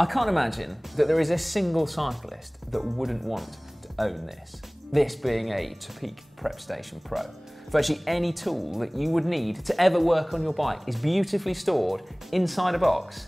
I can't imagine that there is a single cyclist that wouldn't want to own this. This being a Topeak Prepstation Pro. Virtually any tool that you would need to ever work on your bike is beautifully stored inside a box,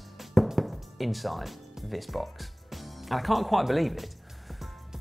inside this box. And I can't quite believe it,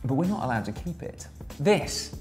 but we're not allowed to keep it. This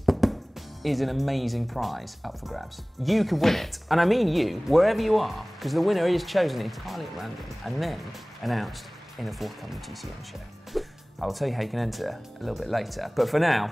is an amazing prize up for grabs. You could win it, and I mean you, wherever you are, because the winner is chosen entirely at random and then announced in a forthcoming GCN show. I will tell you how you can enter a little bit later, but for now,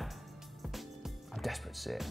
I'm desperate to see it.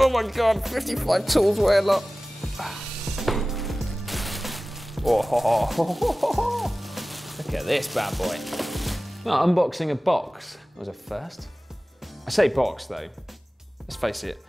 Oh my god, 55 tools weigh a lot. Oh, look at this bad boy. Well, unboxing a box was a first. I say box though, let's face it,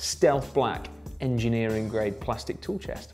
stealth black engineering grade plastic tool chest.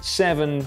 Seven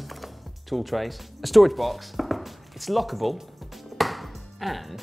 tool trays, a storage box, it's lockable, and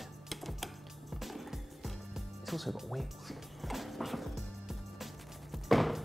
it's also got wheels.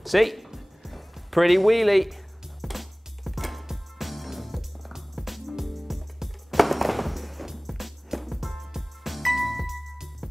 See? Pretty wheelie.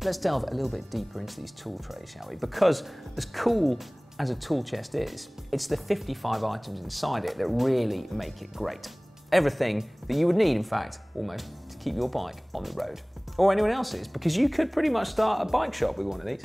Let's delve a little bit deeper into these tool trays, shall we? Because as cool as a tool chest is, it's the 55 items inside it that really make it great. Everything that you would need, in fact, almost to keep your bike on the road. Or anyone else's, because you could pretty much start a bike shop with one of these.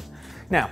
Now,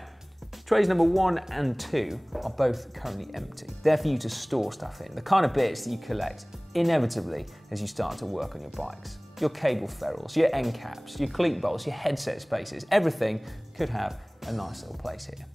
Trays number one and two are both currently empty. They're for you to store stuff in, the kind of bits that you collect inevitably as you start to work on your bikes. Your cable ferrules, your end caps, your cleat bolts, your headset spaces, everything could have a nice little place here.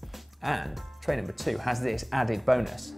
And tray number two has this added bonus.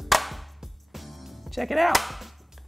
Check it out,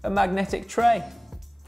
a magnetic tray.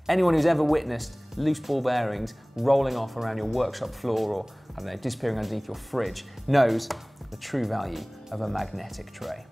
Anyone who's ever witnessed loose ball bearings rolling off around your workshop floor or I don't know, disappearing underneath your fridge knows the true value of a magnetic tray.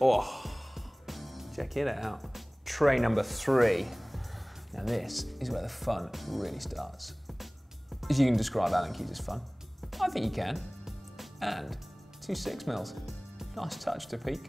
Oh, check it out. Tray number three. Now this is where the fun really starts. If you can describe Allen Keys as fun, I think you can. And two six mils. Nice touch Topeak.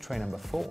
Tray number four.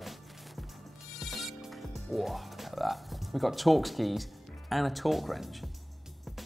Whoa, look at that. We've got Torx keys and a torque wrench.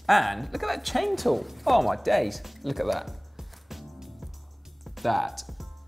And look at that chain tool. Oh my days, look at that. That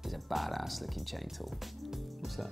is a badass looking chain tool. What's that?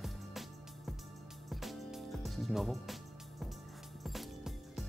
This is novel.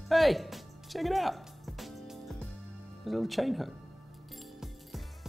Hey, check it out. A little chain hook.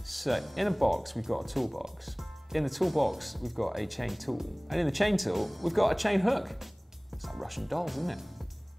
So in a box, we've got a toolbox. In the toolbox, we've got a chain tool. And in the chain tool, we've got a chain hook. It's like Russian dolls, isn't it?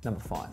Number five.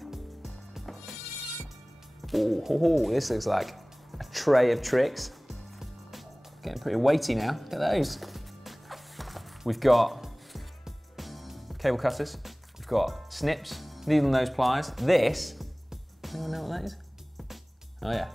Oh, oh, oh, this looks like a tray of tricks. Getting pretty weighty now. Look at those. We've got cable cutters. We've got snips, needle nose pliers. This, anyone know what that is? Oh yeah,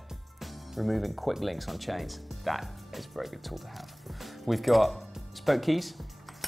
removing quick links on chains. That is a very good tool to have. We've got spoke keys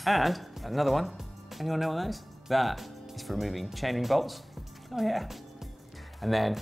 and another one. Anyone know what that is? That is for removing chainring bolts. Oh yeah. And then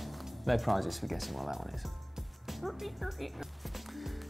no prizes for guessing what that one is.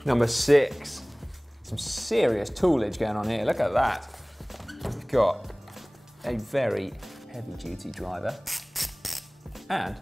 Number six, some serious toolage going on here. Look at that. We've got a very heavy duty driver and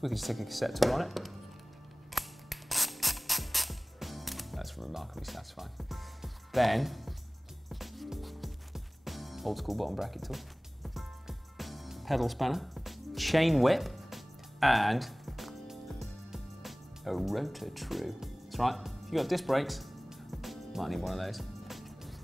we can stick a cassette tool on it. Remarkably satisfying. Then, old school bottom bracket tool, pedal spanner, chain whip, and a rotor true. That's right, if you've got disc brakes, might need one of those.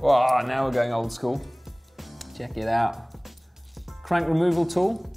Oh, now we're going old school. Check it out. Crank removal tool.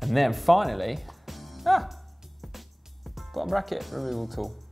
And then finally, ah, bottom bracket removal tool.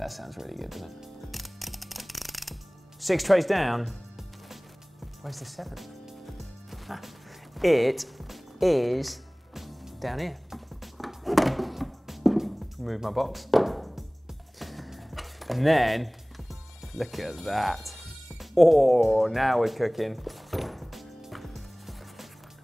That sounds really good, doesn't it? Six trays down. Where's the seventh? Ah, it is down here. Remove my box. And then, look at that. Oh, now we're cooking.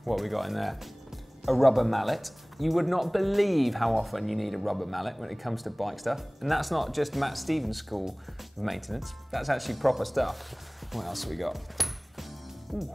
What we got in there? A rubber mallet. You would not believe how often you need a rubber mallet when it comes to bike stuff. And that's not just Matt Stephens' school of maintenance, that's actually proper stuff. What else have we got? Ooh,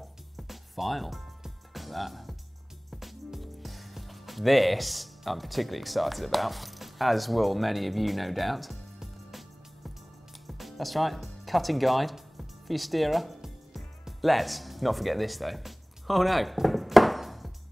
file. Look at that. This I'm particularly excited about, as will many of you, no doubt. That's right, cutting guide for your steerer. Let's not forget this though. Oh no,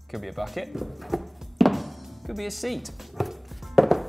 could be a bucket, could be a seat.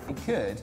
It could,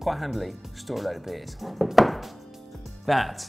quite handily, store a load of beers. That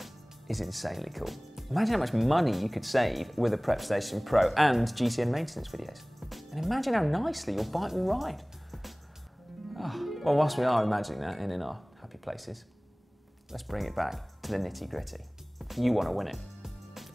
is insanely cool. Imagine how much money you could save with a Prepstation Pro and GCN maintenance videos. And imagine how nicely your bike will ride. Oh, well, whilst we are imagining that and in our happy places, let's bring it back to the nitty gritty. You want to win it.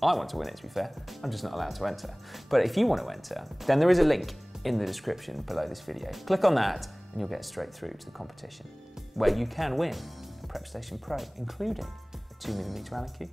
I want to win it, to be fair. I'm just not allowed to enter. But if you want to enter, then there is a link in the description below this video. Click on that and you'll get straight through to the competition, where you can win a Prepstation Pro, including a 2mm Allen key,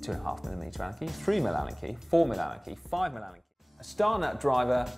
2.5mm Allen key, 3mm Allen key, 4mm Allen key, 5mm Allen key, a star nut driver,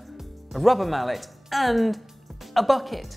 a rubber mallet, and a bucket.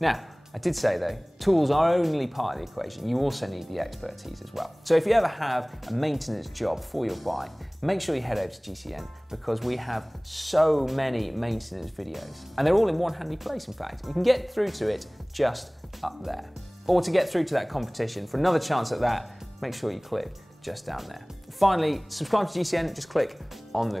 Now, I did say though, tools are only part of the equation. You also need the expertise as well. So if you ever have a maintenance job for your bike, make sure you head over to GCN because we have so many maintenance videos. And they're all in one handy place, in fact. You can get through to it just up there. Or to get through to that competition, for another chance at that, make sure you click just down there. Finally, subscribe to GCN, just click on the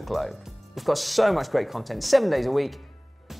globe. We've got so much great content, seven days a week.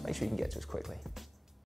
Make sure you can get to us quickly.